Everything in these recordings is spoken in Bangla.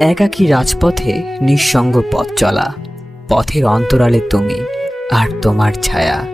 একাকী রাজপথে নিঃসঙ্গ পথ চলা, পথের অন্তরালে তুমি আর তোমার ছায়া।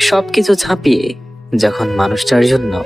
সবকিছু ছাপিয়ে যখন মানুষটার জন্য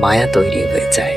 মায়া তৈরি হয়ে যায়,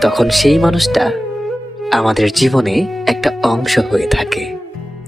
তখন সেই মানুষটা আমাদের জীবনে একটা অংশ হয়ে থাকে।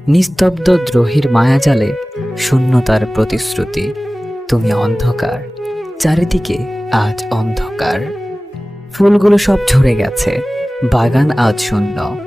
নিস্তব্ধ দ্রোহীর মায়াজালে শূন্যতার প্রতিশ্রুতি, তুমি অন্ধকার, চারিদিকে আজ অন্ধকার। ফুলগুলো সব ঝরে গেছে, বাগান আজ শূন্য।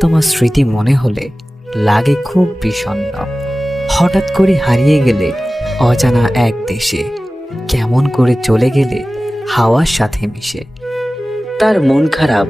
তোমার স্মৃতি মনে হলে লাগে খুব বিষণ্ণ। হঠাৎ করে হারিয়ে গেলে অজানা এক দেশে কেমন করে চলে গেলে হাওয়ার সাথে মিশে। তার মন খারাপ,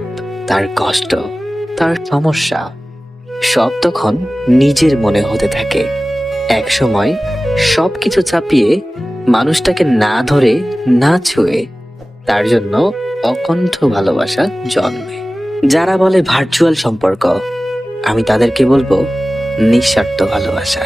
তার কষ্ট, তার সমস্যা, সব তখন নিজের মনে হতে থাকে। এক সময় সব কিছু চাপিয়ে মানুষটাকে না ধরে, না ছুঁয়ে তার জন্য অকণ্ঠ ভালোবাসা জন্মে। যারা বলে ভার্চুয়াল সম্পর্ক, আমি তাদেরকে বলব নিঃস্বার্থ ভালোবাসা।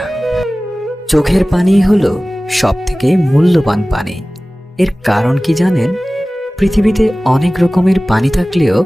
চোখের পানি হলো সব থেকে মূল্যবান পানি। এর কারণ কি জানেন? পৃথিবীতে অনেক রকমের পানি থাকলেও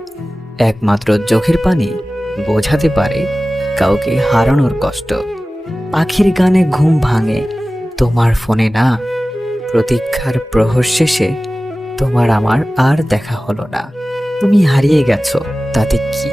একমাত্র চোখের পানি বোঝাতে পারে কাউকে হারানোর কষ্ট। পাখির গানে ঘুম ভাঙে, তোমার ফোনে না। প্রতীক্ষার প্রহর শেষে তোমার আমার আর দেখা হলো না। তুমি হারিয়ে গেছো তাতে কি?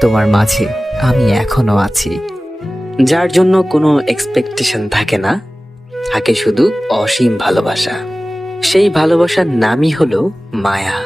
তোমার মাঝে আমি এখনও আছি। যার জন্য কোনো এক্সপেকটেশন থাকে না থাকে শুধু অসীম ভালোবাসা। সেই ভালোবাসার নামই হলো মায়া।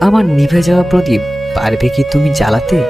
আমার নিভে যাওয়া প্রদীপ পারবে কি তুমি জ্বালাতে?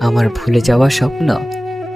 আমার ভুলে যাওয়া স্বপ্ন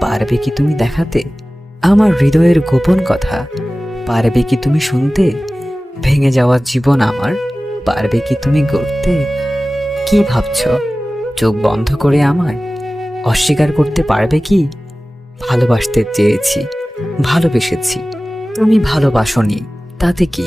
পারবে কি তুমি দেখাতে? আমার হৃদয়ের গোপন কথা পারবে কি তুমি শুনতে? ভেঙে যাওয়া জীবন আমার পারবে কি তুমি গড়তে? কি ভাবছ? চোখ বন্ধ করে আমায় অস্বীকার করতে পারবে কি? ভালোবাসতে চেয়েছি, ভালোবেসেছি। তুমি ভালোবাসনি, তাতে কি?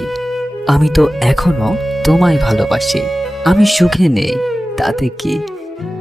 আমি তো এখনও তোমায় ভালোবাসি, আমি সুখে নেই, তাতে কি?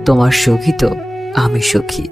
তোমার সুখী তো আমি সুখী।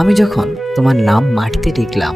আমি যখন তোমার নাম মাটিতে লিখলাম,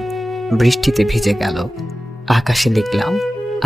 বৃষ্টিতে ভিজে গেল, আকাশে লিখলাম,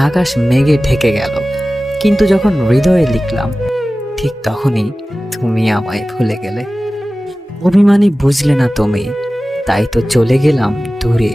আকাশ মেঘে ঢেকে গেল, কিন্তু যখন হৃদয়ে লিখলাম ঠিক তখনই তুমি আমায় ভুলে গেলে। অভিমানী বুঝলে না তুমি, তাই তো চলে গেলাম দূরে।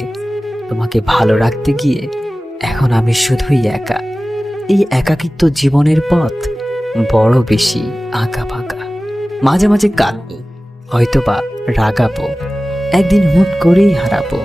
তোমাকে ভালো রাখতে গিয়ে এখন আমি শুধুই একা। এই একাকিত্ব জীবনের পথ বড় বেশি আঁকা ফাঁকা মাঝে মাঝে কাঁদবো হয়তো বা রাগাবো, একদিন হুট করেই হারাবো,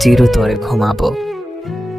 চিরতরে ঘুমাবো।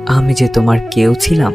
আমি যে তোমার কেউ ছিলাম,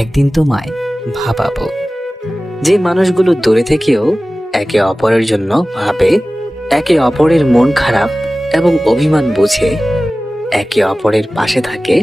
একদিন তোমায় ভাবাবো। যে মানুষগুলো দূরে থেকেও একে অপরের জন্য ভাবে, একে অপরের মন খারাপ এবং অভিমান বুঝে, একে অপরের পাশে থাকে,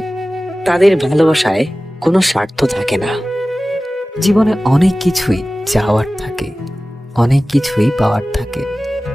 তাদের ভালোবাসায় কোনো স্বার্থ থাকে না। জীবনে অনেক কিছুই চাওয়ার থাকে, অনেক কিছুই পাওয়ার থাকে,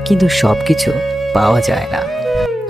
কিন্তু সব কিছু পাওয়া যায় না।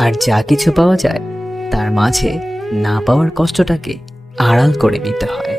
আর যা কিছু পাওয়া যায়, তার মাঝে না পাওয়ার কষ্টটাকে আড়াল করে নিতে হয়।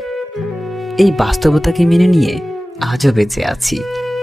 এই বাস্তবতাকে মেনে নিয়ে আজও বেঁচে আছি,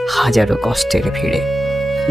হাজারো কষ্টের ভিড়ে।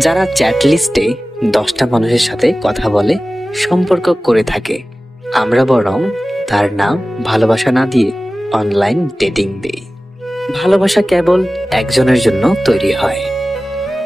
যারা চ্যাট লিস্টে দশটা মানুষের সাথে কথা বলে, সম্পর্ক করে থাকে, আমরা বরং তার নাম ভালোবাসা না দিয়ে অনলাইন ডেটিং দেই। ভালোবাসা কেবল একজনের জন্য তৈরি হয়।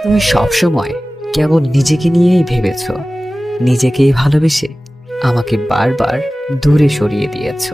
তুমি সবসময় কেবল নিজেকে নিয়েই ভেবেছ, নিজেকেই ভালোবেসে আমাকে বারবার দূরে সরিয়ে দিয়েছ।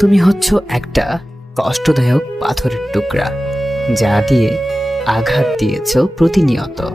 তুমি হচ্ছ একটা কষ্টদায়ক পাথরের টুকরা। যা দিয়ে আঘাত দিয়েছ প্রতিনিয়ত।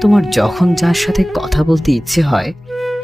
তোমার যখন যার সাথে কথা বলতে ইচ্ছে হয়,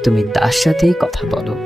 তুমি তার সাথেই কথা বলো।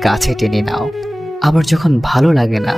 কাছে টেনে নাও। আবার যখন ভালো লাগে না,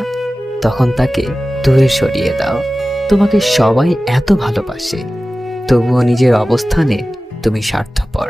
তখন তাকে দূরে সরিয়ে দাও। তোমাকে সবাই এত ভালোবাসে, তবুও নিজের অবস্থানে তুমি স্বার্থপর।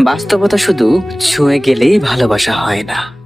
বাস্তবতা শুধু ছুঁয়ে গেলেই ভালোবাসা হয় না।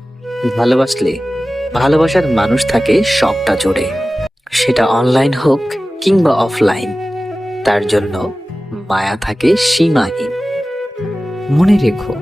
ভালোবাসলে ভালোবাসার মানুষ থাকে সবটা জুড়ে সেটা অনলাইন হোক কিংবা অফলাইন তার জন্য মায়া থাকে সীমাহীন। মনে রেখো,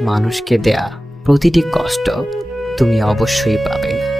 মানুষকে দেয়া প্রতিটি কষ্ট তুমি অবশ্যই পাবে।